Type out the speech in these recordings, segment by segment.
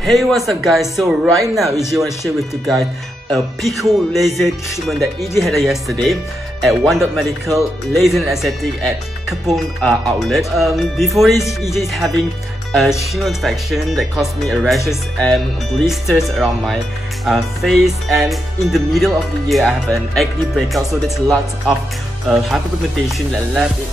Hey what's up guys, so right now EJ want to share with you guys a Pico laser treatment that EJ had yesterday at One Doc Medical Laser and Aesthetic at Kepong uh, outlet. Um, before this, EJ is having a shin infection that caused me rashes and blisters around my uh, face and in the middle of the year I have an acne breakout so there's lots of uh, hyperpigmentation that left it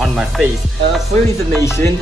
on my face. Uh, for your information,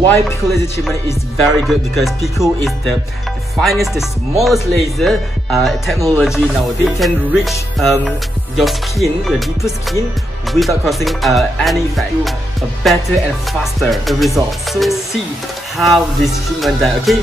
why Pico laser treatment is very good because Pico is the, the finest, the smallest laser uh, technology nowadays. It can reach um, your skin, your deeper skin without causing uh, any effect. A better and faster results. So let's see how this treatment done, okay?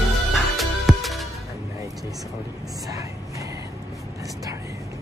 And I just hold it inside and let's start it.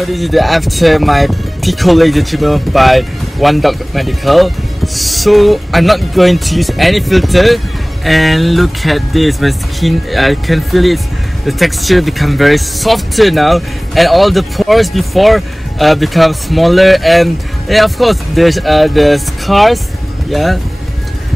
So this is the after my Pico laser treatment by One Doc Medical. So I'm not going to use any filter and look at this. My skin I can feel it. The texture become very softer now and all the pores before uh, become smaller and yeah of course there's uh, the scars yeah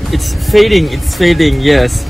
it's fading it's fading yes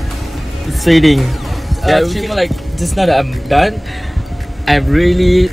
it's fading. Yeah Uh, like just now that I'm done I'm really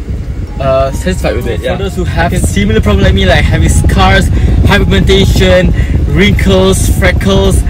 uh, satisfied with it. Yeah. For those who have similar problem like me, like having scars, hyperpigmentation, wrinkles, freckles,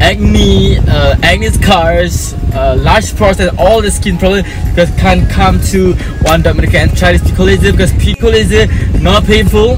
acne, uh, acne scars, uh, large pores, and all the skin problems, because can come to one medical and try this Pico laser because Pico laser not painful,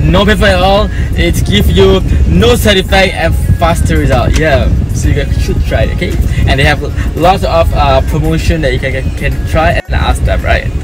no painful at all. It gives you no side effect and faster result. Yeah, so you guys should try it. Okay, and they have lots of uh, promotion that you can can try and ask them right.